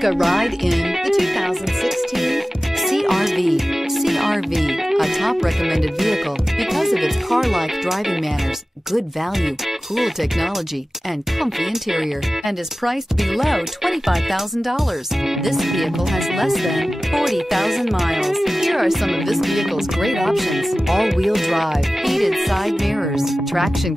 Take a ride in the 2016 CRV. CRV, a top recommended vehicle because of its car-like driving manners, good value, cool technology, and comfy interior, and is priced below $25,000. This vehicle has less than 40,000 miles. Here are some of this vehicle's great options. All-wheel drive, heated side mirrors, traction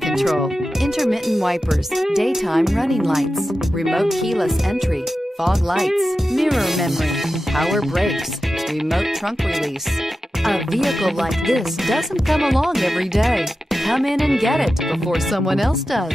control, intermittent wipers, daytime running lights, remote keyless entry, fog lights, mirror memory, power brakes, remote trunk release. A vehicle like this doesn't come along every day. Come in and get it before someone else does.